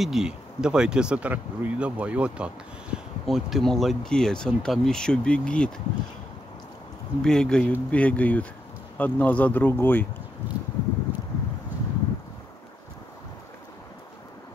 Иди, давай я тебя сфотографирую, давай, вот так. Вот ты молодец, он там еще бегит. Бегают, бегают, одна за другой.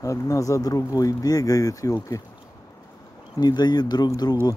Одна за другой бегают, елки. Не дают друг другу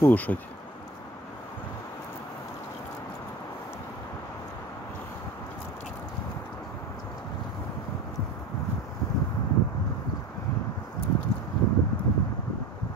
кушать.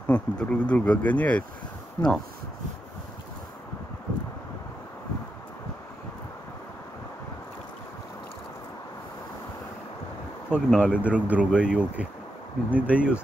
друг друга гоняет. Но. Погнали друг друга елки. Не дают.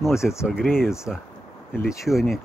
Носятся, греются. Или что они.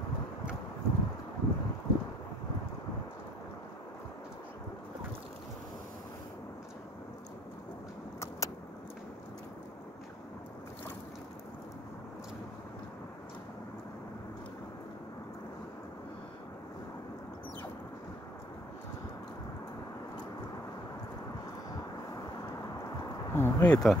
О, это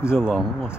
взяла, вот.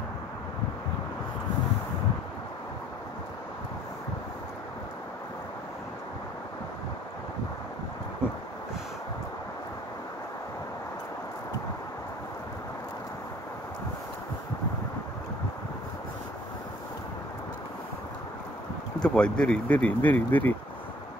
Давай, бери, бери, бери, бери.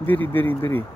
Бери, бери, бери.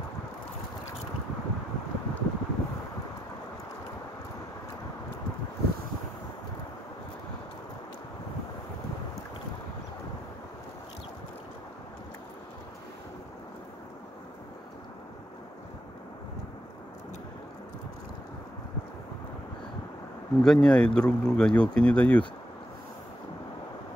Гоняют друг друга, елки не дают.